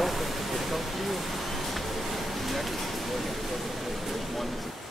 Welcome to the country. Next, we're going to go to the